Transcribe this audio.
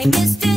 Hey, Mr.